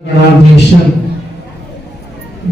ಗಣಾಧೀಶನ್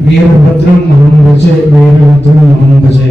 ವೀರಭದ್ರಂ ಮಹಂ ಭಜೆ, ವೀರಭದ್ರಂ ಮಹಂ ಭಜೆ.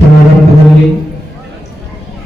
ಪ್ರಾರಂಭದಲ್ಲಿ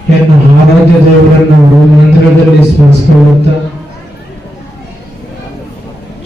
ಎನ್ನ ಆರಾಧ್ಯ ದೇವರನ್ನು ಮಂದಿರದಲ್ಲಿ ಸ್ಮರಿಸಿಕೊಳ್ಳುತ್ತ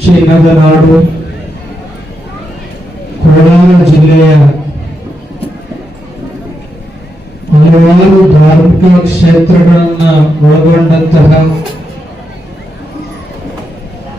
ಚಿನ್ನದ ನಾಡು ಕೋಲಾರ ಜಿಲ್ಲೆಯ ಹಲವಾರು ಧಾರ್ಮಿಕ ಕ್ಷೇತ್ರಗಳನ್ನ ಒಳಗೊಂಡಂತಹ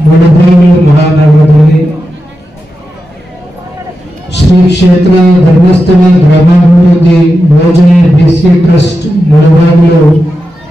ಮುಳಬಾಗಿಲು ಮಹಾನಗರದಲ್ಲಿ ಶ್ರೀ ಕ್ಷೇತ್ರ ಧರ್ಮಸ್ಥಳ ಗ್ರಾಮಾಭಿವೃದ್ಧಿ ಯೋಜನೆ ಬಿಸಿ ಟ್ರಸ್ಟ್ ಮುಳಬಾಗಿಲು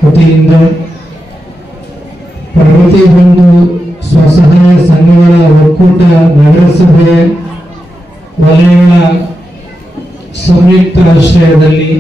ವತಿಯಿಂದ ಪ್ರಗತಿ ಬಂಧು ಸ್ವಸಹಾಯ ಸಂಘಗಳ ಒಕ್ಕೂಟ ನಗರಸಭೆ ವಲಯಗಳ ಸಂಯುಕ್ತ ಆಶ್ರಯದಲ್ಲಿ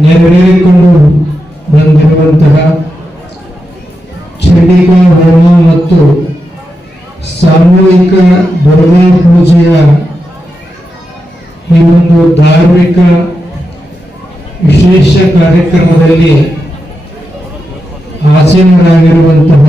ನೆರವೇರಿಕೊಂಡು ಬಂದಿರುವಂತಹ ಚಂಡಿಕಾ ಹೋಮ ಮತ್ತು ಸಾಮೂಹಿಕ ದುರ್ಗಾ ಪೂಜೆಯ ಈ ಒಂದು ಧಾರ್ಮಿಕ ವಿಶೇಷ ಕಾರ್ಯಕ್ರಮದಲ್ಲಿ ಆಸೀನರಾಗಿರುವಂತಹ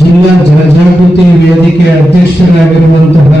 ಜಿಲ್ಲಾ ಜನಜಾಗೃತಿ ವೇದಿಕೆ ಅಧ್ಯಕ್ಷರಾಗಿರುವಂತಹ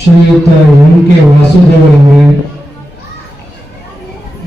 ಶ್ರೀಯುತ ಎಂ ಕೆ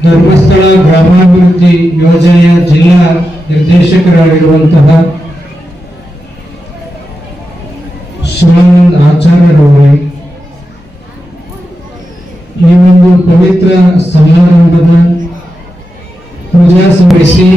ಧರ್ಮಸ್ಥಳ ಗ್ರಾಮಾಭಿವೃದ್ಧಿ ಯೋಜನೆಯ ಜಿಲ್ಲಾ ನಿರ್ದೇಶಕರಾಗಿರುವಂತಹ ಶಿವಾನಂದ್ ಆಚಾರ್ಯರವರೇ ಈ ಒಂದು ಪವಿತ್ರ ಸಮಾರಂಭದ ಪೂಜಾ ಸಮಿಸಿ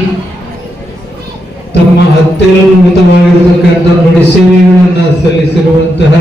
ತಮ್ಮ ಅತ್ಯದ್ಭುತವಾಗಿರತಕ್ಕಂಥ ನುಡಿ ಸೇವೆಗಳನ್ನು ಸಲ್ಲಿಸಿರುವಂತಹ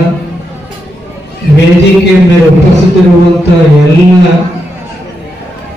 ವೇದಿಕೆ ಮೇಲೆ ಉಪಸ್ಥಿತಿರುವಂತಹ ಎಲ್ಲ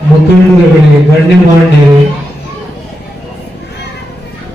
ಮುಖಂಡರುಗಳಿಗೆ ಗಣ್ಯಮಾನ್ಯರು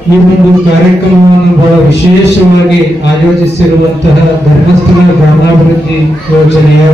ಈ ಒಂದು ಕಾರ್ಯಕ್ರಮವನ್ನು ಬಹಳ ವಿಶೇಷವಾಗಿ ಆಯೋಜಿಸಿರುವಂತಹ ಧರ್ಮಸ್ಥಳ ಗ್ರಾಮಾಭಿವೃದ್ಧಿ ಯೋಜನೆಯ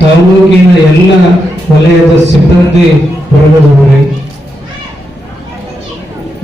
ತಾಲೂಕಿನ ಎಲ್ಲ ವಲಯದ ಸಿಬ್ಬಂದಿ ವರ್ಗದವರೇ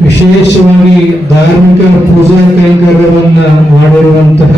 ವಿಶೇಷವಾಗಿ ಧಾರ್ಮಿಕ ಪೂಜಾ ಕೈಂಕರ್ಯವನ್ನು ಮಾಡಿರುವಂತಹ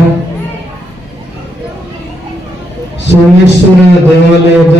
ಸೋಮೇಶ್ವರ ದೇವಾಲಯದ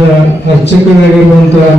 ಅರ್ಚಕರಾಗಿರುವಂತಹ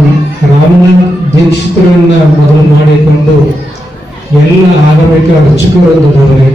ರಾಮನಾಥ್ ದೀಕ್ಷಿತರನ್ನ ಮೊದಲು ಮಾಡಿಕೊಂಡು ಎಲ್ಲ ಆರಂಭಿಕ ಅರ್ಚಕರೊಂದಿದ್ದಾರೆ.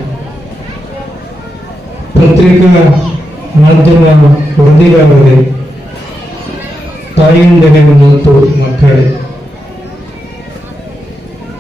ಪತ್ರಿಕಾ ಮಾಧ್ಯಮ ವರದಿಗಾರರೇ ತಾಯಿಯಂದಿಗೆ ಮತ್ತು ಮಕ್ಕಳೇ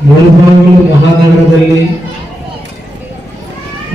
ಮುಳಬಾಗಿಲು ಮಹಾನಗರದಲ್ಲಿ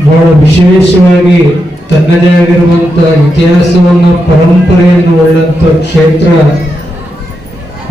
ಬಹಳ ವಿಶೇಷವಾಗಿ ತನ್ನದೇ ಆಗಿರುವಂತಹ ಇತಿಹಾಸವನ್ನ ಪರಂಪರೆಯನ್ನು ಒಳ್ಳಂತ ಕ್ಷೇತ್ರ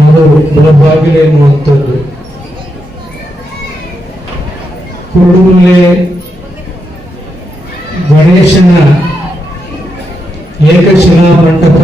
ಅದು ಎನ್ನುವಂಥದ್ದು. ಕುರುಡುಮಲೆ ಗಣೇಶನ ಏಕಶಿಲಾ ಮಂಟಪ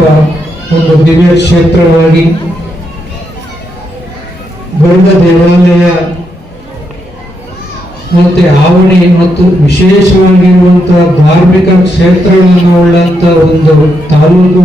ಒಂದು ದಿವ್ಯ ಕ್ಷೇತ್ರವಾಗಿ ಗರುಡ ದೇವಾಲಯ ಮತ್ತೆ ಆವಣಿ ಮತ್ತು ವಿಶೇಷವಾಗಿರುವಂತಹ ಧಾರ್ಮಿಕ ಕ್ಷೇತ್ರಗಳನ್ನು ಉಳ್ಳಂತ ಒಂದು ತಾಲೂಕು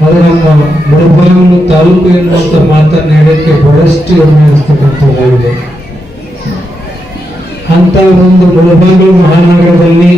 ಅದು ನಮ್ಮ ತಾಲೂಕು ಎನ್ನುವಂತ ಮಾತನ್ನು ಹೇಳಕ್ಕೆ ಬಹಳಷ್ಟು ಹೆಮ್ಮೆ ಅನಿಸ್ತಕ್ಕಂಥದ್ದಾಗಿದೆ ಅಂತ ಒಂದು ಮುಳಬಾಗಿಲು ಮಹಾನಗರದಲ್ಲಿ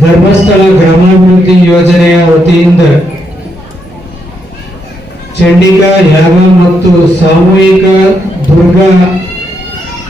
ಧರ್ಮಸ್ಥಳ ಗ್ರಾಮಾಭಿವೃದ್ಧಿ ಯೋಜನೆಯ ವತಿಯಿಂದ ಚಂಡಿಕಾ ಯಾಗ ಮತ್ತು ಸಾಮೂಹಿಕ ದುರ್ಗಾ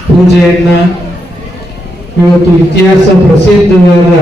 ಪೂಜೆಯನ್ನ ಇವತ್ತು ಇತಿಹಾಸ ಪ್ರಸಿದ್ಧವಾದ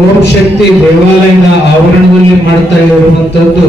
ಓಂ ಶಕ್ತಿ ದೇವಾಲಯದ ಆವರಣದಲ್ಲಿ ಮಾಡ್ತಾ ಇರುವಂತದ್ದು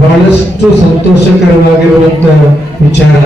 ಬಹಳಷ್ಟು ಸಂತೋಷಕರವಾಗಿರುವಂತ ವಿಚಾರ.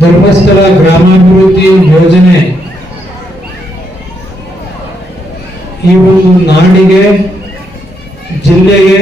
ಧರ್ಮಸ್ಥಳ ಗ್ರಾಮಾಭಿವೃದ್ಧಿ ಯೋಜನೆ ಈ ಒಂದು ನಾಡಿಗೆ, ಜಿಲ್ಲೆಗೆ,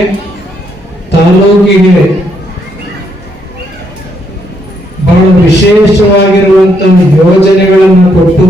ತಾಲೂಕಿಗೆ ಬಹಳ ವಿಶೇಷವಾಗಿರುವಂತಹ ಯೋಜನೆಗಳನ್ನು ಕೊಟ್ಟು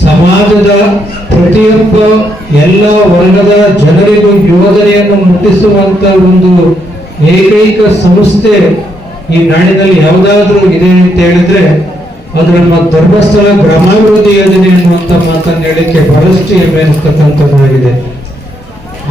ಸಮಾಜದ ಪ್ರತಿಯೊಬ್ಬ ಎಲ್ಲ ವರ್ಗದ ಜನರಿಗೂ ಯೋಜನೆಯನ್ನು ಮುಟ್ಟಿಸುವಂತ ಒಂದು ಏಕೈಕ ಸಂಸ್ಥೆ ಈ ನಾಡಿನಲ್ಲಿ ಯಾವುದಾದ್ರೂ ಇದೆ ಅಂತ ಹೇಳಿದ್ರೆ ಅದು ನಮ್ಮ ಧರ್ಮಸ್ಥಳ ಗ್ರಾಮಾಭಿವೃದ್ಧಿ ಯೋಜನೆ ಅನ್ನುವಂತ ಮಾತನ್ನು ಹೇಳಿಕೆ ಬಹಳಷ್ಟು ಹೆಮ್ಮೆ ಅನಿಸ್ತಕ್ಕಂಥದ್ದಾಗಿದೆ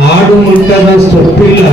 ಆಡು ಮುಟ್ಟದ ಸೊಪ್ಪಿಲ್ಲ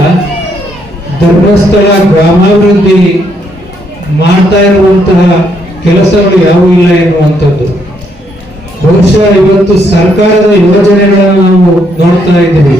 ಧರ್ಮಸ್ಥಳ ಗ್ರಾಮಾಭಿವೃದ್ಧಿ ಮಾಡ್ತಾ ಇರುವಂತಹ ಕೆಲಸಗಳು ಯಾವುವು ಇಲ್ಲ ಎನ್ನುವಂಥದ್ದು. ಬಹುಶಃ ಇವತ್ತು ಸರ್ಕಾರದ ಯೋಜನೆಗಳನ್ನು ನಾವು ನೋಡ್ತಾ ಇದ್ದೀವಿ.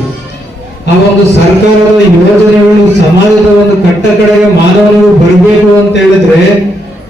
ಆ ಒಂದು ಸರ್ಕಾರದ ಯೋಜನೆಗಳು ಸಮಾಜದ ಒಂದು ಕಟ್ಟ ಕಡೆಗೆ ಮಾನವರು ಬರಬೇಕು ಅಂತ ಹೇಳಿದ್ರೆ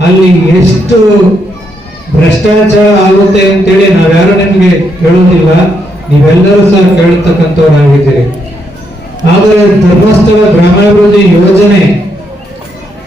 ಅಲ್ಲಿ ಎಷ್ಟು ಭ್ರಷ್ಟಾಚಾರ ಆಗುತ್ತೆ ಅಂತೇಳಿ ನಾವ್ಯಾರು ನಿಮ್ಗೆ ಹೇಳೋದಿಲ್ಲ. ನೀವೆಲ್ಲರೂ ಸಹ ಕೇಳ್ತಕ್ಕಂಥವ್ರಾಗಿದ್ದೀರಿ. ಆದರೆ ಧರ್ಮಸ್ಥಳ ಗ್ರಾಮಾಭಿವೃದ್ಧಿ ಯೋಜನೆ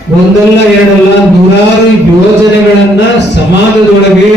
ಒಂದಲ್ಲ ಎರಡಲ್ಲ ನೂರಾರು ಯೋಜನೆಗಳನ್ನ ಸಮಾಜದೊಳಗೆ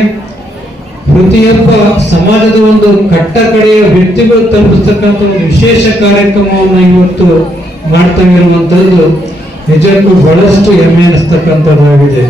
ಪ್ರತಿಯೊಬ್ಬ ಸಮಾಜದ ಒಂದು ಕಟ್ಟ ಕಡೆಯ ವ್ಯಕ್ತಿಗಳು ತಲುಪಿಸ್ತಕ್ಕಂಥ ಒಂದು ವಿಶೇಷ ಕಾರ್ಯಕ್ರಮವನ್ನು ಇವತ್ತು ಮಾಡ್ತಾ ಇರುವಂತದ್ದು ನಿಜಕ್ಕೂ ಬಹಳಷ್ಟು ಹೆಮ್ಮೆ ಅನಿಸ್ತಕ್ಕಂಥದ್ದಾಗಿದೆ.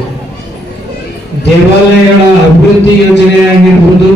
ದೇವಾಲಯಗಳ ಅಭಿವೃದ್ಧಿ ಯೋಜನೆ ಆಗಿರ್ಬೋದು,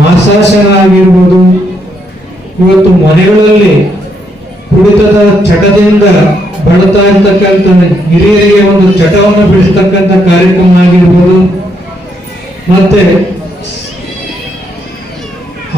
ಮಾಸಾಶನ ಆಗಿರ್ಬೋದು, ಇವತ್ತು ಮನೆಗಳಲ್ಲಿ ಕುಡಿತದ ಚಟದಿಂದ ಬಳತಾ ಇರ್ತಕ್ಕಂಥ ಹಿರಿಯರಿಗೆ ಒಂದು ಚಟವನ್ನು ಬಿಡಿಸ್ತಕ್ಕಂಥ ಕಾರ್ಯಕ್ರಮ ಆಗಿರ್ಬೋದು. ಮತ್ತೆ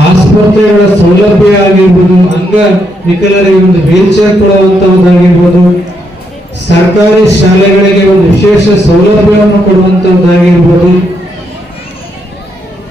ಆಸ್ಪತ್ರೆಗಳ ಸೌಲಭ್ಯ ಆಗಿರ್ಬೋದು, ಅಂಗ ವಿಕಲರಿಗೆ ಒಂದು ವೀಲ್ ಚೇರ್ ಕೊಡುವಂತಹದ್ದಾಗಿರ್ಬೋದು. ಸರ್ಕಾರಿ ಶಾಲೆಗಳಿಗೆ ಒಂದು ವಿಶೇಷ ಸೌಲಭ್ಯವನ್ನು ಕೊಡುವಂತಹದ್ದಾಗಿರ್ಬೋದು.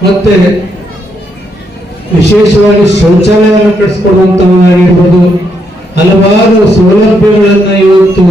ಮತ್ತೆ ವಿಶೇಷವಾಗಿ ಶೌಚಾಲಯವನ್ನು ಕಟ್ಟಿಸ್ಕೊಡುವಂತಹದ್ದಾಗಿರ್ಬೋದು. ಹಲವಾರು ಸೌಲಭ್ಯಗಳನ್ನ ಇವತ್ತು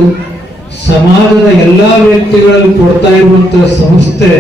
ಸಮಾಜದ ಎಲ್ಲಾ ವ್ಯಕ್ತಿಗಳಲ್ಲಿ ಕೊಡ್ತಾ ಇರುವಂತಹ ಸಂಸ್ಥೆ,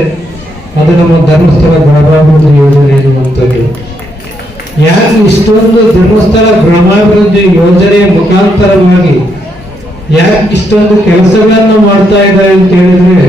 ಅದು ನಮ್ಮ ಧರ್ಮಸ್ಥಳ ಗ್ರಾಮಾಭಿವೃದ್ಧಿ ಯೋಜನೆ ಎನ್ನುವಂಥದ್ದು ಯಾಕೆ ಇಷ್ಟೊಂದು ಧರ್ಮಸ್ಥಳ ಗ್ರಾಮಾಭಿವೃದ್ಧಿ ಯೋಜನೆಯ ಮುಖಾಂತರವಾಗಿ ಯಾಕೆ ಇಷ್ಟೊಂದು ಕೆಲಸಗಳನ್ನು ಮಾಡ್ತಾ ಇದ್ದಾರೆ ಅಂತ ಹೇಳಿದ್ರೆ,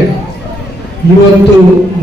ಇವತ್ತು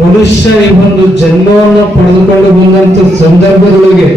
ಮನುಷ್ಯ ಈ ಒಂದು ಜನ್ಮವನ್ನು ಪಡೆದುಕೊಂಡು ಬಂದಂತ ಸಂದರ್ಭದೊಳಗೆ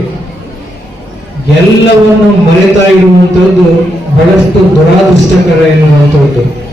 ಎಲ್ಲವನ್ನು ಮರೆತಾ ಇರುವಂತದ್ದು ಬಹಳಷ್ಟು ದುರಾದೃಷ್ಟಕರ ಎನ್ನುವಂಥದ್ದು.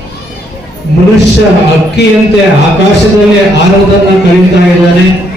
ಮನುಷ್ಯ ಅಕ್ಕಿಯಂತೆ ಆಕಾಶದಲ್ಲಿ ಆರೋದನ್ನ ಕರೀತಾ ಇದ್ದಾನೆ.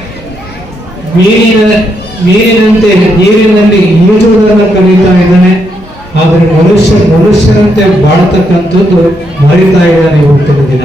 ಮೀನಿನ, ಮೀನಿನಂತೆ ನೀರಿನಲ್ಲಿ ಈಜುವುದನ್ನು ಕರೀತಾ ಇದ್ದಾನೆ. ಆದರೆ ಮನುಷ್ಯ ಮನುಷ್ಯನಂತೆ ಬಾಳ್ತಕ್ಕಂಥದ್ದು ಮರಿತಾ ಇದ್ದಾನೆ ಇವತ್ತಿನ ದಿನ.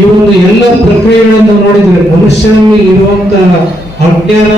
ಈ ಒಂದು ಎಲ್ಲ ಪ್ರಕ್ರಿಯೆಗಳನ್ನು ನೋಡಿದರೆ ಮನುಷ್ಯನಲ್ಲಿ ಇರುವಂತಹ ಅಜ್ಞಾನ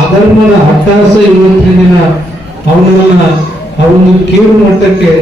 ಅಧರ್ಮದ ಅಟ್ಟಾಸ ಇವತ್ತಿನ ದಿನ ಅವನನ್ನ ಅವನು ಕೀಳು ಮಟ್ಟಕ್ಕೆ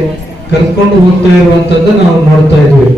ಕರ್ಕೊಂಡು ಹೋಗ್ತಾ ಇರುವಂತದ್ದು ನಾವು ನೋಡ್ತಾ ಇದ್ವಿ.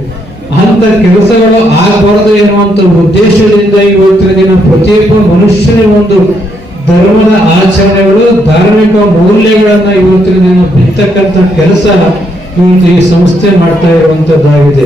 ಅಂತ ಕೆಲಸಗಳು ಆಗಬಾರದು ಎನ್ನುವಂತ ಉದ್ದೇಶದಿಂದ ಇವತ್ತಿನ ದಿನ ಪ್ರತಿಯೊಬ್ಬ ಮನುಷ್ಯನ ಒಂದು ಧರ್ಮದ ಆಚರಣೆಗಳು, ಧಾರ್ಮಿಕ ಮೌಲ್ಯಗಳನ್ನ ಇವತ್ತಿನ ದಿನ ಬಿತ್ತಕ್ಕಂತ ಕೆಲಸ ಇವತ್ತು ಈ ಸಂಸ್ಥೆ ಮಾಡ್ತಾ ಇರುವಂತದ್ದಾಗಿದೆ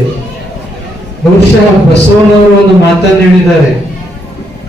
ಬಹುಶಃ ಬಸವಣ್ಣವರು ಒಂದು ಮಾತನ್ನು ಹೇಳಿದ್ದಾರೆ.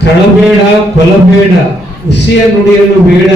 ಕಳಬೇಡ, ಕೊಲಬೇಡ ಹುಸಿಯ ನುಡಿಯಲು ಬೇಡ,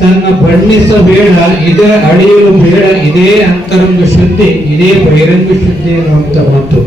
ತನ್ನ ಬಣ್ಣಿಸಬೇಡ ಇದರ ಅಳಿಯಲು ಬೇಡ, ಇದೇ ಅಂತರಂಗ ಶುದ್ಧಿ, ಇದೇ ಬಹಿರಂಗ ಶುದ್ಧಿ ಅನ್ನುವಂಥ ಮಾತು.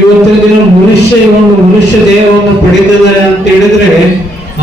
ಇವತ್ತಿನ ದಿನ ಮನುಷ್ಯ ಇವನು, ಮನುಷ್ಯ ದೇಹವನ್ನು ಪಡೆದಿದ್ದಾರೆ ಅಂತ ಹೇಳಿದ್ರೆ,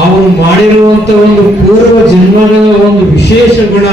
ಅವನು ಮಾಡಿರುವಂತ ಒಂದು ಪೂರ್ವ ಜನ್ಮದ ಒಂದು ವಿಶೇಷ ಗುಣ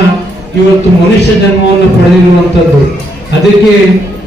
ಇವತ್ತು ಮನುಷ್ಯ ಜನ್ಮವನ್ನು ಪಡೆದಿರುವಂತದ್ದು. ಅದಕ್ಕೆ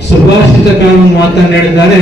ಸುಭಾಷಿತ ಕಾನೂನು ಮಾತನಾಡಿದ್ದಾರೆ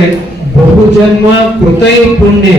ಬಹುಜನ್ಮ ಕೃತೈ ಪುಣ್ಯ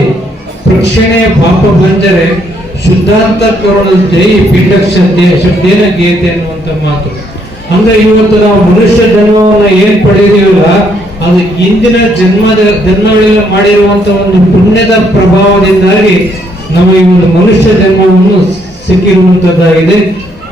ಪ್ರಕ್ಷಣೆ ಪಾಪ ಬಂದರೆ ಶುದ್ಧಾಂತ ಕರುಣ ಜೈ ಶಬ್ದೇ ಶಬ್ದೇನ ಗೀತೆ ಅನ್ನುವಂತ ಮಾತು. ಅಂದ್ರೆ ಇವತ್ತು ನಾವು ಮನುಷ್ಯ ಜನ್ಮವನ್ನು ಏನ್ ಪಡೆದಿವಲ್ಲ ಅದು ಇಂದಿನ ಜನ್ಮದ ಜನ್ಮಗಳಲ್ಲಿ ಮಾಡಿರುವಂತ ಒಂದು ಪುಣ್ಯದ ಪ್ರಭಾವದಿಂದಾಗಿ ನಮ್ಮ ಈ ಒಂದು ಮನುಷ್ಯ ಜನ್ಮವನ್ನು ಸಿಕ್ಕಿರುವಂತದ್ದಾಗಿದೆ.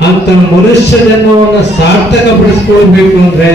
ಅಂತ ಮನುಷ್ಯ ಜನ್ಮವನ್ನು ಸಾರ್ಥಕ ಪಡಿಸ್ಕೊಳ್ಬೇಕು ಅಂದ್ರೆ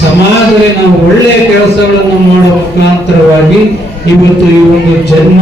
ಸಮಾಜದಲ್ಲಿ ನಾವು ಒಳ್ಳೆಯ ಕೆಲಸಗಳನ್ನು ಮಾಡುವ ಮುಖಾಂತರವಾಗಿ ಇವತ್ತು ಈ ಜನ್ಮ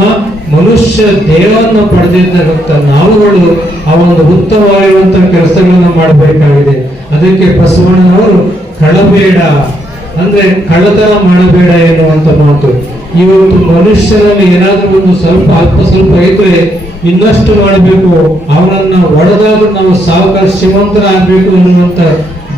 ಮನುಷ್ಯ ದೇಹವನ್ನು ಪಡೆದಿರ್ತಕ್ಕಂಥ ನಾವುಗಳು ಆ ಒಂದು ಉತ್ತಮವಾಗಿರುವಂತಹ ಕೆಲಸಗಳನ್ನು ಮಾಡಬೇಕಾಗಿದೆ. ಅದಕ್ಕೆ ಬಸವಣ್ಣನವರು ಕಳಬೇಡ. ಅಂದ್ರೆ ಕಳ್ಳತನ ಮಾಡಬೇಡ ಎನ್ನುವಂತ ಮಾತು. ಇವತ್ತು ಮನುಷ್ಯನಲ್ಲಿ ಏನಾದ್ರೂ ಒಂದು ಸ್ವಲ್ಪ ಅಲ್ಪ ಸ್ವಲ್ಪ ಇದ್ರೆ ಇನ್ನಷ್ಟು ಮಾಡಬೇಕು. ಅವನನ್ನ ಒಡೆದಾದ್ರೂ ನಾವು ಸಾವುಕಾರ ಶ್ರೀಮಂತರಾಗಬೇಕು ಅನ್ನುವಂತ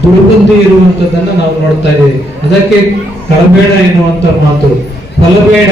ದುರ್ಬುದ್ಧಿ ಇರುವಂತದನ್ನ ನಾವು ನೋಡ್ತಾ ಇದ್ದೀವಿ. ಅದಕ್ಕೆ ಕಳಬೇಡ ಎನ್ನುವಂತ ಮಾತು. ಕೊಲಬೇಡ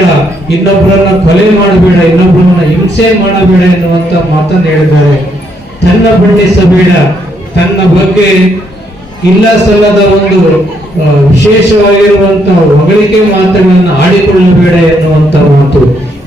ಇನ್ನೊಬ್ಬರನ್ನ ಕೊಲೆ ಮಾಡಬೇಡ, ಇನ್ನೊಬ್ಬರನ್ನ ಹಿಂಸೆ ಮಾಡಬೇಡ ಎನ್ನುವಂತ ಮಾತನ್ನು ಹೇಳಿದ್ದಾರೆ. ತನ್ನ ಬಣ್ಣಿಸಬೇಡ. ತನ್ನ ಬಗ್ಗೆ ಇಲ್ಲ ಸಲ್ಲದ ಒಂದು ವಿಶೇಷವಾಗಿರುವಂತಹ ಹೊಗಳಿಕೆ ಮಾತುಗಳನ್ನು ಆಡಿಕೊಳ್ಳಬೇಡ ಎನ್ನುವಂತ ಮಾತು.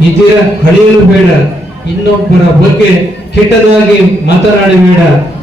ಇದರ ಕಳೆಯಲು ಬೇಡ. ಇನ್ನೊಬ್ಬರ ಬಗ್ಗೆ ಕೆಟ್ಟದಾಗಿ ಮಾತನಾಡಬೇಡ.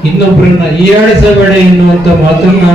ಇನ್ನೊಬ್ಬರನ್ನ ಈಯಾಡಿಸಬೇಡ ಎನ್ನುವಂತ ಮಾತನ್ನ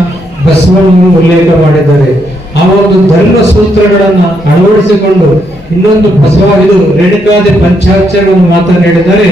ಬಸವಣ್ಣವರು ಉಲ್ಲೇಖ ಮಾಡಿದ್ದಾರೆ. ಆ ಒಂದು ಧರ್ಮ ಸೂತ್ರಗಳನ್ನ ಅಳವಡಿಸಿಕೊಂಡು ಇನ್ನೊಂದು ಬಸವ ಇದು ರೇಣುಕಾದಿ ಪಂಚಾಕ್ಷರಗಳನ್ನು ಮಾತನಾಡಿದರೆ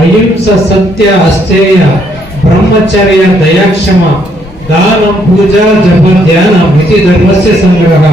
ಅಹಿಂಸ ಸತ್ಯ ಅಸ್ಥೇಯ, ಬ್ರಹ್ಮಚರ್ಯ ದಯಾಕ್ಷಮ, ದಾನ ಪೂಜಾ ಜಪ ಧ್ಯಾನ ಮಿತಿ ಧರ್ಮಸ್ಯ ಸಂಗ್ರಹ.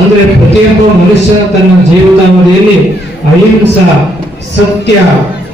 ಅಂದ್ರೆ ಪ್ರತಿಯೊಬ್ಬ ಮನುಷ್ಯ ತನ್ನ ಜೀವಿತಾವಧಿಯಲ್ಲಿ ಅಹಿಂಸ, ಸತ್ಯ,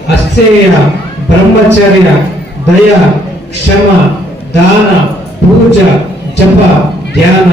ಅಸ್ಥೇಯ, ಬ್ರಹ್ಮಚರ್ಯ, ದಯಾ, ಕ್ಷಮ, ದಾನ, ಪೂಜಾ, ಜಪ, ಧ್ಯಾನ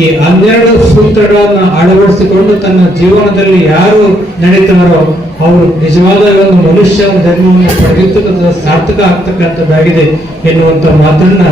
ಈ ಹನ್ನೆರಡು ಸೂತ್ರಗಳನ್ನು ಅಳವಡಿಸಿಕೊಂಡು ತನ್ನ ಜೀವನದಲ್ಲಿ ಯಾರು ನಡೀತಾರೋ ಅವರು ನಿಜವಾದ ಒಂದು ಮನುಷ್ಯ ಜನ್ಮವನ್ನು ಪಡೆದಿರ್ತಕ್ಕಂಥ ಸಾರ್ಥಕ ಆಗ್ತಕ್ಕಂಥದ್ದಾಗಿದೆ ಎನ್ನುವಂತ ಮಾತನ್ನ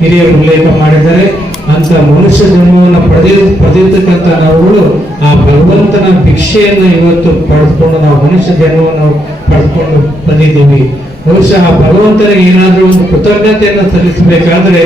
ಹಿರಿಯರು ಉಲ್ಲೇಖ ಮಾಡಿದ್ದಾರೆ. ಅಂತ ಮನುಷ್ಯ ಜನ್ಮವನ್ನು ಪಡೆದ, ಪಡೆದಿರ್ತಕ್ಕಂಥ ನಾವುಗಳು ಆ ಭಗವಂತನ ಭಿಕ್ಷೆಯನ್ನು ಇವತ್ತು ಪಡೆದುಕೊಂಡು ನಾವು ಮನುಷ್ಯ ಜನ್ಮವನ್ನು ಪಡೆದುಕೊಂಡು ಬಂದಿದ್ದೀವಿ. ಬಹುಶಃ ಭಗವಂತನಿಗೆ ಏನಾದರೂ ಒಂದು ಕೃತಜ್ಞತೆಯನ್ನು ಸಲ್ಲಿಸಬೇಕಾದ್ರೆ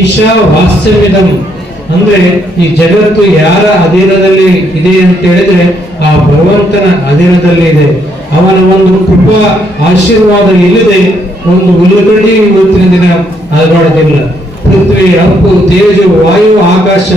ಈಶಾ ವಾಸ್ತವ್ಯದಂ ಅಂದ್ರೆ ಈ ಜಗತ್ತು ಯಾರ ಅಧೀನದಲ್ಲಿ ಇದೆ ಅಂತ ಹೇಳಿದ್ರೆ ಆ ಭಗವಂತನ ಅಧೀನದಲ್ಲಿ ಇದೆ. ಅವನ ಒಂದು ಕೃಪಾ, ಆಶೀರ್ವಾದ ಇಲ್ಲದೆ ಒಂದು ಹುಲ್ಲುಗಡ್ಡಿ ಇವತ್ತಿನ ದಿನ ಅಲಗಾಡೋದಿಲ್ಲ ಪೃಥ್ವಿ, ಅಪ್ಪು, ತೇಜು, ವಾಯು, ಆಕಾಶ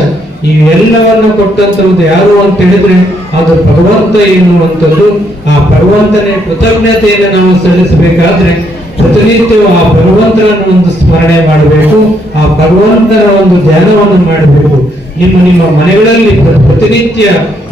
ಇವೆಲ್ಲವನ್ನು ಕೊಟ್ಟಂತದ್ದು ಯಾರು ಅಂತ ಹೇಳಿದ್ರೆ ಅದು ಭಗವಂತ ಎನ್ನುವಂಥದ್ದು. ಆ ಭಗವಂತನೇ ಕೃತಜ್ಞತೆಯನ್ನು ನಾವು ಸಲ್ಲಿಸಬೇಕಾದ್ರೆ ಪ್ರತಿನಿತ್ಯವೂ ಆ ಭಗವಂತನನ್ನು ಒಂದು ಸ್ಮರಣೆ ಮಾಡಬೇಕು, ಆ ಭಗವಂತನ ಒಂದು ಧ್ಯಾನವನ್ನು ಮಾಡಬೇಕು. ನಿಮ್ಮ ನಿಮ್ಮ ಮನೆಗಳಲ್ಲಿ ಪ್ರತಿನಿತ್ಯ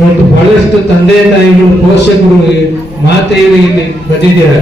ಒಂದು ಬಹಳಷ್ಟು ತಂದೆ ತಾಯಿಗಳು, ಪೋಷಕರು, ಮಾತೆಯರು ಇಲ್ಲಿ ಬಂದಿದ್ದೀರ.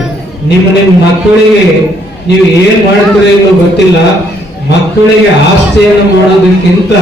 ನಿಮ್ಮ ನಿಮ್ಮ ಮಕ್ಕಳಿಗೆ ನೀವು ಏನ್ ಮಾಡ್ತೀರೋ ಇಲ್ಲೋ ಗೊತ್ತಿಲ್ಲ. ಮಕ್ಕಳಿಗೆ ಆಸ್ತಿಯನ್ನು ಮಾಡೋದಕ್ಕಿಂತ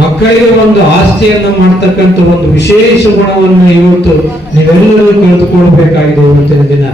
ಮಕ್ಕಳಿಗೆ ಒಂದು ಆಸ್ತಿಯನ್ನು ಮಾಡ್ತಕ್ಕಂಥ ಒಂದು ವಿಶೇಷ ಗುಣವನ್ನು ಇವತ್ತು ನೀವೆಲ್ಲರೂ ಕಳೆದುಕೊಳ್ಬೇಕಾಗಿದೆ ಇವತ್ತಿನ ದಿನ.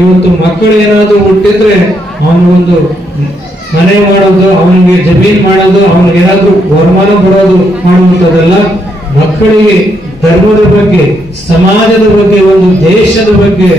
ಇವತ್ತು ಮಕ್ಕಳು ಏನಾದರೂ ಹುಟ್ಟಿದ್ರೆ ಅವನಿಗೊಂದು ಮನೆ ಮಾಡೋದು, ಅವನಿಗೆ ಜಮೀನ್ ಮಾಡೋದು, ಅವನಿಗೆ ಏನಾದರೂ ವರಮಾನ ಬರೋದು ಮಾಡುವಂಥದ್ದೆಲ್ಲ. ಮಕ್ಕಳಿಗೆ ಧರ್ಮದ ಬಗ್ಗೆ, ಸಮಾಜದ ಬಗ್ಗೆ, ಒಂದು ದೇಶದ ಬಗ್ಗೆ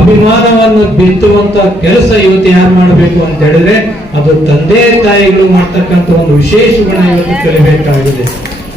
ಅಭಿಮಾನವನ್ನು ಬಿತ್ತುವಂತ ಕೆಲಸ ಇವತ್ತು ಯಾರು ಮಾಡಬೇಕು ಅಂತ ಹೇಳಿದ್ರೆ ಅದು ತಂದೆ ತಾಯಿಗಳು ಮಾಡ್ತಕ್ಕಂಥ ಒಂದು ವಿಶೇಷ ಗುಣ ಇವತ್ತು ಕಲಿಬೇಕಾಗಿದೆ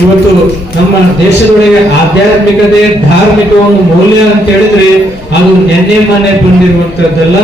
ಇವತ್ತು ನಮ್ಮ ದೇಶದೊಳಗೆ ಆಧ್ಯಾತ್ಮಿಕತೆ ಧಾರ್ಮಿಕ ಒಂದು ಮೌಲ್ಯ ಅಂತ ಹೇಳಿದ್ರೆ ಅದು ನೆನ್ನೆ ಮನೆ ಬಂದಿರುವಂತದ್ದೆಲ್ಲ,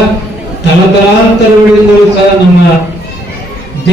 ತಲತಲಾಂತರಗಳಿಂದಲೂ ಸಹ ನಮ್ಮ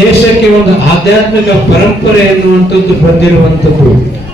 ದೇಶಕ್ಕೆ ಒಂದು ಆಧ್ಯಾತ್ಮಿಕ ಪರಂಪರೆ ಎನ್ನುವಂಥದ್ದು ಬಂದಿರುವಂಥದ್ದು.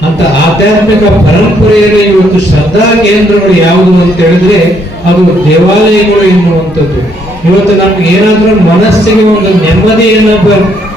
ಅಂತ ಆಧ್ಯಾತ್ಮಿಕ ಪರಂಪರೆಯಲ್ಲಿ ಇವತ್ತು ಶ್ರದ್ಧಾ ಕೇಂದ್ರಗಳು ಯಾವುದು ಅಂತ ಹೇಳಿದ್ರೆ ಅದು ದೇವಾಲಯಗಳು ಎನ್ನುವಂಥದ್ದು. ಇವತ್ತು ನಮ್ಗೆ ಏನಾದ್ರೂ ಮನಸ್ಸಿಗೆ ಒಂದು ನೆಮ್ಮದಿಯನ್ನು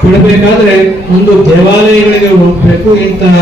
ಬ- ಕೊಡಬೇಕಾದ್ರೆ ಒಂದು ದೇವಾಲಯಗಳಿಗೆ ಹೋಗ್ಬೇಕು ಇಂತಹ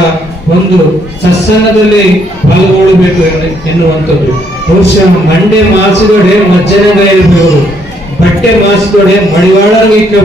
ಒಂದು ಸತ್ಸಂಗದಲ್ಲಿ ಪಾಲ್ಗೊಳ್ಳಬೇಕು ಎನ್ನು- ಎನ್ನುವಂಥದ್ದು. ಬಹುಶಃ ಮಂಡೆ ಮಾಸಿದೊಡೆ ಮಜ್ಜನಗೈರಬಹುದು ಬಟ್ಟೆ ಮಾಸಿದೊಡೆ ಮಡಿವಾಳರಿಗೆ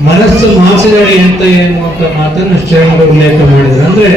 ಮನಸ್ಸು ಮಾಸಿದಡೆ ಅಂತ ಎನ್ನುವಂತ ಮಾತನ್ನು ಶ್ರೇಣರು ಉಲ್ಲೇಖ ಮಾಡಿದ್ರು. ಅಂದ್ರೆ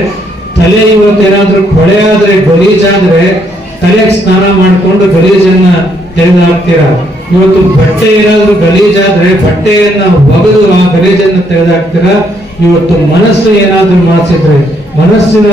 ತಲೆ ಇವತ್ತೇನಾದ್ರೂ ಕೊಳೆ ಆದ್ರೆ ಗಲೀಜಾದ್ರೆ ತಲೆಗೆ ಸ್ನಾನ ಮಾಡ್ಕೊಂಡು ಗಲೀಜನ್ನ ತೆಗೆದು ಹಾಕ್ತೀರಾ ಇವತ್ತು ಬಟ್ಟೆ ಏನಾದ್ರೂ ಗಲೀಜಾದ್ರೆ ಬಟ್ಟೆಯನ್ನ ಒಗೆದು ಆ ಗಲೀಜನ್ನ ತೆಗೆದು ಹಾಕ್ತೀರಾ ಇವತ್ತು ಮನಸ್ಸು ಏನಾದ್ರೂ ಮಾಡಿಸಿದ್ರೆ, ಮನಸ್ಸಿನ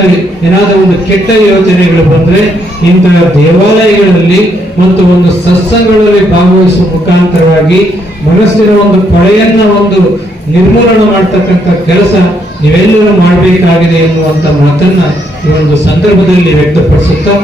ಏನಾದ್ರೂ ಒಂದು ಕೆಟ್ಟ ಯೋಚನೆಗಳು ಬಂದ್ರೆ ಇಂತಹ ದೇವಾಲಯಗಳಲ್ಲಿ ಮತ್ತು ಒಂದು ಸತ್ಸಂಗಗಳಲ್ಲಿ ಭಾಗವಹಿಸುವ ಮುಖಾಂತರವಾಗಿ ಮನಸ್ಸಿನ ಒಂದು ಕೊಳೆಯನ್ನ ಒಂದು ನಿರ್ಮೂಲನೆ ಮಾಡ್ತಕ್ಕಂಥ ಕೆಲಸ ನೀವೆಲ್ಲರೂ ಮಾಡಬೇಕಾಗಿದೆ ಎನ್ನುವಂತ ಮಾತನ್ನ ಈ ಒಂದು ಸಂದರ್ಭದಲ್ಲಿ ವ್ಯಕ್ತಪಡಿಸುತ್ತಾ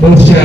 ಬಹುಶಃ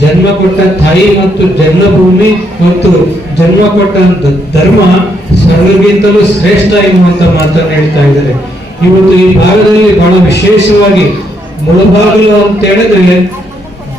ಜನ್ಮ ಕೊಟ್ಟ ತಾಯಿ ಮತ್ತು ಜನ್ಮಭೂಮಿ ಮತ್ತು ಜನ್ಮ ಕೊಟ್ಟ ಧರ್ಮ ಸ್ವರ್ಗಕ್ಕಿಂತಲೂ ಶ್ರೇಷ್ಠ ಎನ್ನುವಂತ ಮಾತನ್ನು ಹೇಳ್ತಾ ಇದ್ದಾರೆ. ಇವತ್ತು ಈ ಭಾಗದಲ್ಲಿ ಬಹಳ ವಿಶೇಷವಾಗಿ ಮುಳಬಾಗಿಲು ಅಂತ ಹೇಳಿದ್ರೆ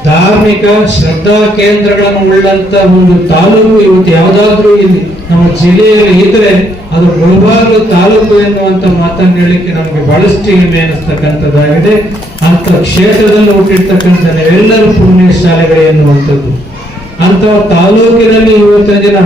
ಧಾರ್ಮಿಕ ಶ್ರದ್ಧಾ ಕೇಂದ್ರಗಳನ್ನು ಉಳ್ಳಂತ ಒಂದು ತಾಲೂಕು ಇವತ್ತು ಯಾವುದಾದ್ರೂ ಇಲ್ಲಿ ನಮ್ಮ ಜಿಲ್ಲೆಯಲ್ಲಿ ಇದ್ರೆ ಅದು ಮುಳಬಾಗಿಲು ತಾಲೂಕು ಎನ್ನುವಂತ ಮಾತನ್ನು ಹೇಳಲಿಕ್ಕೆ ನಮಗೆ ಬಹಳಷ್ಟು ಹೆಮ್ಮೆ ಅನಿಸ್ತಕ್ಕಂಥದ್ದಾಗಿದೆ ಅಂತ ಕ್ಷೇತ್ರದಲ್ಲಿ ಹುಟ್ಟಿರ್ತಕ್ಕಂಥ ಎಲ್ಲರೂ ಪುಣ್ಯ ಶಾಲೆಗಳೇ ಎನ್ನುವಂಥದ್ದು. ಅಂತ ತಾಲೂಕಿನಲ್ಲಿ ಇವತ್ತಿನ ದಿನ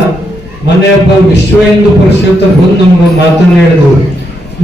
ಮೊನ್ನೆ ಒಬ್ಬ ವಿಶ್ವ ಹಿಂದೂ ಪರಿಷತ್ ಬಂದು ನಮ್ಗೆ ಮಾತನ್ನು ಹೇಳಿದ್ರು.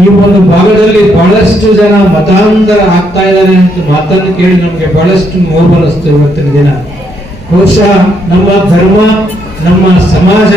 ಈ ಒಂದು ಭಾಗದಲ್ಲಿ ಬಹಳಷ್ಟು ಜನ ಮತಾಂತರ ಆಗ್ತಾ ಇದ್ದಾರೆ ಅಂತ ಮಾತನ್ನು ಕೇಳಿ ನಮ್ಗೆ ಬಹಳಷ್ಟು ನೋವು ಇವತ್ತಿನ ದಿನ. ಬಹುಶಃ ನಮ್ಮ ಧರ್ಮ, ನಮ್ಮ ಸಮಾಜ,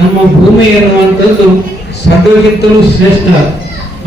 ನಮ್ಮ ಭೂಮಿ ಎನ್ನುವಂಥದ್ದು ಸ್ವರ್ಗಕ್ಕಿಂತಲೂ ಶ್ರೇಷ್ಠ.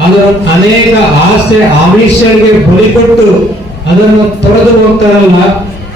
ಅದರ ಅನೇಕ ಆಸೆ, ಆಮಿಷಗಳಿಗೆ ಬಲಿ ಕೊಟ್ಟು ಅದನ್ನು ತೊರೆದು ಹೋಗ್ತಾರಲ್ಲ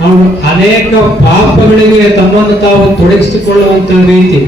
ಅವರು ಅನೇಕ ಪಾಪಗಳಿಗೆ ತಮ್ಮನ್ನು ತಾವು ತೊಡಗಿಸಿಕೊಳ್ಳುವಂತ ರೀತಿ.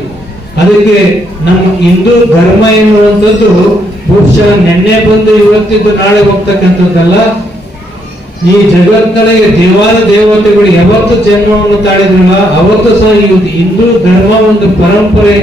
ಅದಕ್ಕೆ ನಮ್ಮ ಹಿಂದೂ ಧರ್ಮ ಎನ್ನುವಂಥದ್ದು ಬಹುಶಃ ನಿನ್ನೆ ಬಂದು ಇವತ್ತಿದ್ದು ನಾಳೆ ಹೋಗ್ತಕ್ಕಂಥದ್ದಲ್ಲ. ಈ ಜಗತ್ತಿನಲ್ಲಿ ದೇವಾಲ ದೇವತೆಗಳು ಯಾವತ್ತು ಜನ್ಮವನ್ನು ತಾಳಿದ್ರಲ್ಲ, ಅವತ್ತು ಸಹ ಈ ಹಿಂದೂ ಧರ್ಮ ಒಂದು ಪರಂಪರೆ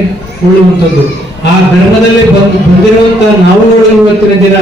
ಉಳ್ಳುವಂಥದ್ದು. ಆ ಧರ್ಮದಲ್ಲಿ ಬಂದು ಬಂದಿರುವಂತಹ ನಾವುಗಳು ಇವತ್ತಿನ ದಿನ,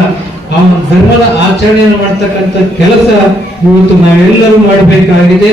ಆ ಧರ್ಮದ ಆಚರಣೆಯನ್ನು ಮಾಡ್ತಕ್ಕಂಥ ಕೆಲಸ ಇವತ್ತು ನಾವೆಲ್ಲರೂ ಮಾಡಬೇಕಾಗಿದೆ.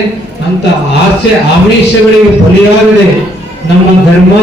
ಅಂತ ಆಸೆ, ಆಮಿಷಗಳಿಗೆ ಬಲಿಯಾಗದೆ ನಮ್ಮ ಧರ್ಮ,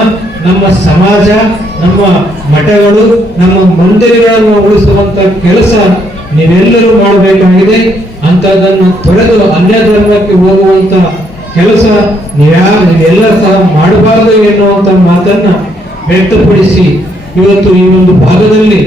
ನಮ್ಮ ಸಮಾಜ, ನಮ್ಮ ಮಠಗಳು, ನಮ್ಮ ಮಂದಿರಗಳನ್ನು ಉಳಿಸುವಂತ ಕೆಲಸ ನೀವೆಲ್ಲರೂ ಮಾಡಬೇಕಾಗಿದೆ. ಅಂತದನ್ನು ತೊರೆದು ಅನ್ಯ ಧರ್ಮಕ್ಕೆ ಹೋಗುವಂತ ಕೆಲಸ ನೀವ್ಯಾ ನೀವೆಲ್ಲ ಸಹ ಮಾಡಬಾರದು ಎನ್ನುವಂತ ಮಾತನ್ನ ವ್ಯಕ್ತಪಡಿಸಿ ಇವತ್ತು ಈ ಒಂದು ಭಾಗದಲ್ಲಿ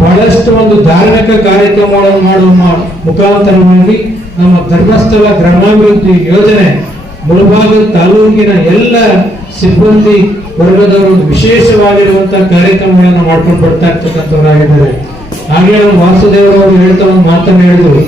ಬಹಳಷ್ಟು ಒಂದು ಧಾರ್ಮಿಕ ಕಾರ್ಯಕ್ರಮಗಳನ್ನು ಮಾಡುವ ಮುಖಾಂತರವಾಗಿ ನಮ್ಮ ಧರ್ಮಸ್ಥಳ ಗ್ರಾಮಾಭಿವೃದ್ಧಿ ಯೋಜನೆ ಮುಳಭಾಗದ ತಾಲೂಕಿನ ಎಲ್ಲ ಸಿಬ್ಬಂದಿ ವರ್ಗದವರು ವಿಶೇಷವಾಗಿರುವಂತಹ ಕಾರ್ಯಕ್ರಮಗಳನ್ನು ಮಾಡ್ಕೊಂಡು ಬರ್ತಾ ಇರ್ತಕ್ಕಂಥವರಾಗಿದ್ದಾರೆ. ಹಾಗೆ ನಮ್ಮ ಅವರು ಹೇಳ್ತಾ ಒಂದು ಮಾತನ್ನು ಹೇಳಿದ್ರು.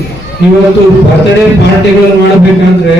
ಇವತ್ತು ಬರ್ತ್ಡೇ ಪಾರ್ಟಿಗಳನ್ನು ಮಾಡಬೇಕಂದ್ರೆ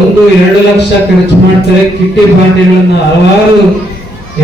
ಒಂದು ಎರಡು ಲಕ್ಷ ಖರ್ಚು ಮಾಡ್ತಾರೆ, ಕಿಟ್ಟಿ ಪಾರ್ಟಿಗಳನ್ನ ಹಲವಾರು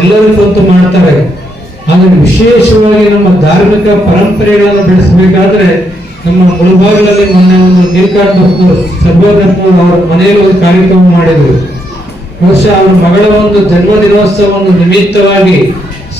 ಎಲ್ಲರೂ ಕೂತು ಮಾಡ್ತಾರೆ. ಆದರೆ ವಿಶೇಷವಾಗಿ ನಮ್ಮ ಧಾರ್ಮಿಕ ಪರಂಪರೆಗಳನ್ನು ಬೆಳೆಸಬೇಕಾದ್ರೆ ನಮ್ಮ ಮುಳುಬಾಗಿಲಲ್ಲಿ ಮೊನ್ನೆ ಒಂದು ನೀಲಕಂಠ ಸರ್ವಧರ್ಮವರು ಅವರ ಮನೆಯಲ್ಲಿ ಒಂದು ಕಾರ್ಯಕ್ರಮ ಮಾಡಿದರು. ಬಹುಶಃ ಅವರ ಮಗಳ ಒಂದು ಜನ್ಮ ದಿನೋತ್ಸವವನ್ನು ನಿಮಿತ್ತವಾಗಿ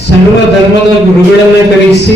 ಸರ್ವ ಧರ್ಮದ ಗುರುಗಳನ್ನ ಕರೆಯಿಸಿ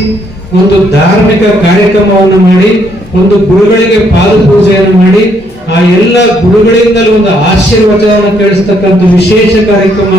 ಒಂದು ಧಾರ್ಮಿಕ ಕಾರ್ಯಕ್ರಮವನ್ನು ಮಾಡಿ, ಒಂದು ಗುರುಗಳಿಗೆ ಪಾದ ಪೂಜೆಯನ್ನು ಮಾಡಿ, ಆ ಎಲ್ಲ ಗುರುಗಳಿಂದಲೂ ಒಂದು ಆಶೀರ್ವಾದವನ್ನು ಕೇಳಿಸ್ತಕ್ಕಂಥ ವಿಶೇಷ ಕಾರ್ಯಕ್ರಮ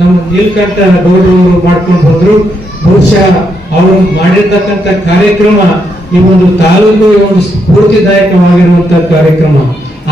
ನಮ್ಮ ನೀಲಕಂಠ ಗೌಡರು ಮಾಡ್ಕೊಂಡು ಬಂದ್ರು. ಬಹುಶಃ ಅವರು ಮಾಡಿರ್ತಕ್ಕಂಥ ಕಾರ್ಯಕ್ರಮ ಈ ಒಂದು ತಾಲೂಕು ಒಂದು ಸ್ಫೂರ್ತಿದಾಯಕವಾಗಿರುವಂತಹ ಕಾರ್ಯಕ್ರಮ.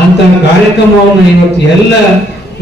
ಅಂತ ಕಾರ್ಯಕ್ರಮವನ್ನು ಇವತ್ತು ಎಲ್ಲ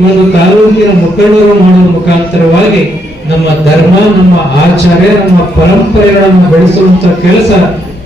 ಒಂದು ತಾಲೂಕಿನ ಮುಖಂಡರು ಮಾಡುವ ಮುಖಾಂತರವಾಗಿ ನಮ್ಮ ಧರ್ಮ, ನಮ್ಮ ಆಚಾರ್ಯ, ನಮ್ಮ ಪರಂಪರೆಗಳನ್ನು ಬೆಳೆಸುವಂತ ಕೆಲಸ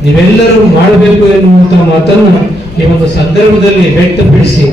ನೀವೆಲ್ಲರೂ ಮಾಡಬೇಕು ಎನ್ನುವಂತ ಮಾತನ್ನು ಈ ಒಂದು ಸಂದರ್ಭದಲ್ಲಿ ವ್ಯಕ್ತಪಡಿಸಿ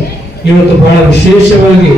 ಇವತ್ತು ಬಹಳ ವಿಶೇಷವಾಗಿ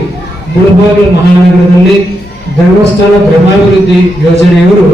ಮುಳಬಾಗಿಲು ಮಹಾನಗರದಲ್ಲಿ ಧರ್ಮಸ್ಥಳ ಗ್ರಾಮಾಭಿವೃದ್ಧಿ ಯೋಜನೆಯವರು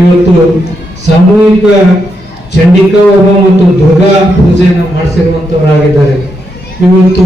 ಇವತ್ತು ಸಾಮೂಹಿಕ ಚಂಡಿಕಾ ಹೋಮ ಮತ್ತು ದುರ್ಗಾ ಪೂಜೆಯನ್ನು ಮಾಡಿಸಿರುವಂತವರಾಗಿದ್ದಾರೆ. ಇವತ್ತು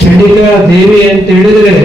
ಚಂಡಿಕಾ ದೇವಿ ಅಂತ ಹೇಳಿದರೆ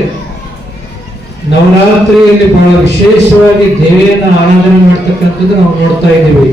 ನವರಾತ್ರಿಯಲ್ಲಿ ಬಹಳ ವಿಶೇಷವಾಗಿ ದೇವಿಯನ್ನು ಆರಾಧನೆ ಮಾಡ್ತಕ್ಕಂಥದ್ದು ನಾವು ನೋಡ್ತಾ ಇದ್ದೀವಿ.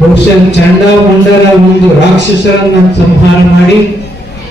ಬಹುಶಃ ಚಂಡ ಮಂಡಲ ಒಂದು ರಾಕ್ಷಸರನ್ನ ಸಂಹಾರ ಮಾಡಿ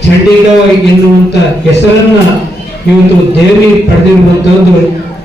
ಚಂಡಿಕಾ ಎನ್ನುವಂತ ಹೆಸರನ್ನ ಇವತ್ತು ದೇವಿ ಪಡೆದಿರುವಂತದ್ದು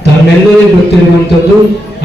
ತಮ್ಮೆಲ್ಲರಿಗೂ ಗೊತ್ತಿರುವಂಥದ್ದು,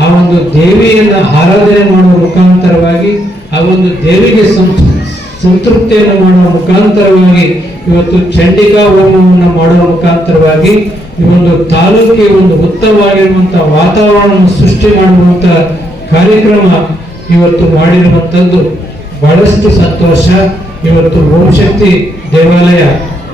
ಆ ಒಂದು ದೇವಿಯನ್ನ ಆರಾಧನೆ ಮಾಡುವ ಮುಖಾಂತರವಾಗಿ, ಆ ಒಂದು ದೇವಿಗೆ ಸಂತೃಪ್ತಿಯನ್ನು ಮಾಡುವ ಮುಖಾಂತರವಾಗಿ, ಇವತ್ತು ಚಂಡಿಕಾ ಹೋಮವನ್ನು ಮಾಡುವ ಮುಖಾಂತರವಾಗಿ, ಈ ಒಂದು ತಾಲೂಕಿಗೆ ಒಂದು ಉತ್ತಮವಾಗಿರುವಂತಹ ವಾತಾವರಣವನ್ನು ಸೃಷ್ಟಿ ಮಾಡುವಂತ ಕಾರ್ಯಕ್ರಮ ಇವತ್ತು ಮಾಡಿರುವಂಥದ್ದು. ಬಹಳಷ್ಟು ಸಂತೋಷ. ಇವತ್ತು ಓಂ ಶಕ್ತಿ ದೇವಾಲಯ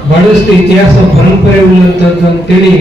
ಬಹಳಷ್ಟು ಇತಿಹಾಸ ಪರಂಪರೆ ಉಳ್ಳಂಥದ್ದು ಅಂತೇಳಿ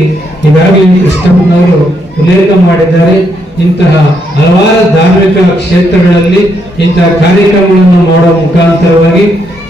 ಈಗಾಗಲೇ ಕೃಷ್ಣಪ್ಪನವರು ಉಲ್ಲೇಖ ಮಾಡಿದ್ದಾರೆ. ಇಂತಹ ಹಲವಾರು ಧಾರ್ಮಿಕ ಕ್ಷೇತ್ರಗಳಲ್ಲಿ ಇಂತಹ ಕಾರ್ಯಕ್ರಮಗಳನ್ನು ಮಾಡುವ ಮುಖಾಂತರವಾಗಿ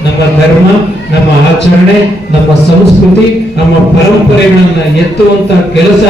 ನಮ್ಮ ಧರ್ಮ, ನಮ್ಮ ಆಚರಣೆ, ನಮ್ಮ ಸಂಸ್ಕೃತಿ, ನಮ್ಮ ಪರಂಪರೆಗಳನ್ನ ಎತ್ತುವಂತ ಕೆಲಸ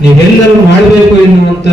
ನೀವೆಲ್ಲರೂ ಮಾಡಬೇಕು ಎನ್ನುವಂತ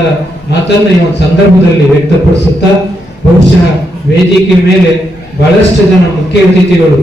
ಮಾತನ್ನ ಈ ಒಂದು ಸಂದರ್ಭದಲ್ಲಿ ವ್ಯಕ್ತಪಡಿಸುತ್ತಾ, ಬಹುಶಃ ವೇದಿಕೆ ಮೇಲೆ ಬಹಳಷ್ಟು ಜನ ಮುಖ್ಯ ಅತಿಥಿಗಳು,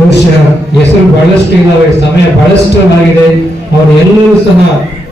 ಬಹುಶಃ ಹೆಸರು ಬಹಳಷ್ಟು ಇದಾವೆ, ಸಮಯ ಬಹಳಷ್ಟು ಆಗಿದೆ. ಅವರು ಎಲ್ಲರೂ ಸಹ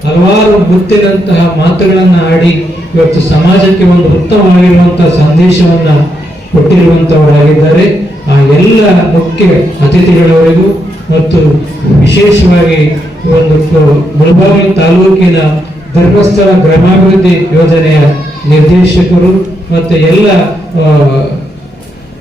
ಹಲವಾರು ಮುತ್ತಿನಂತಹ ಮಾತುಗಳನ್ನ ಆಡಿ ಇವತ್ತು ಸಮಾಜಕ್ಕೆ ಒಂದು ಉತ್ತಮವಾಗಿರುವಂತಹ ಸಂದೇಶವನ್ನ ಕೊಟ್ಟಿರುವಂತವರಾಗಿದ್ದಾರೆ. ಆ ಎಲ್ಲ ಮುಖ್ಯ ಅತಿಥಿಗಳವರಿಗೂ ಮತ್ತು ವಿಶೇಷವಾಗಿ ಒಂದು ಕ- ತಾಲೂಕಿನ ಧರ್ಮಸ್ಥಳ ಗ್ರಾಮಾಭಿವೃದ್ಧಿ ಯೋಜನೆಯ ನಿರ್ದೇಶಕರು ಮತ್ತು ಎಲ್ಲ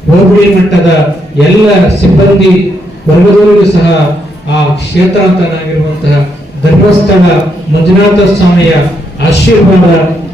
ಹೋಬಳಿ ಮಟ್ಟದ ಎಲ್ಲ ಸಿಬ್ಬಂದಿ ವರ್ಗದವರಿಗೂ ಸಹ ಆ ಕ್ಷೇತ್ರ ಕ್ಷೇತ್ರಾಂತನಾಗಿರುವಂತಹ ಧರ್ಮಸ್ಥಳ ಮಂಜುನಾಥ ಸ್ವಾಮಿಯ ಆಶೀರ್ವಾದ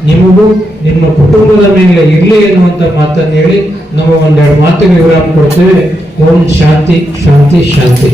ನಿಮಗೂ, ನಿಮ್ಮ ಕುಟುಂಬದ ಮೇಲೆ ಇರಲಿ ಎನ್ನುವಂತ ಮಾತನ್ನು ಹೇಳಿ ನಮ್ಮ ಒಂದೆರಡು ಮಾತುಗಳು ವಿರಾಮ ಕೊಡ್ತೇವೆ. ಓಂ ಶಾಂತಿ ಶಾಂತಿ ಶಾಂತಿ.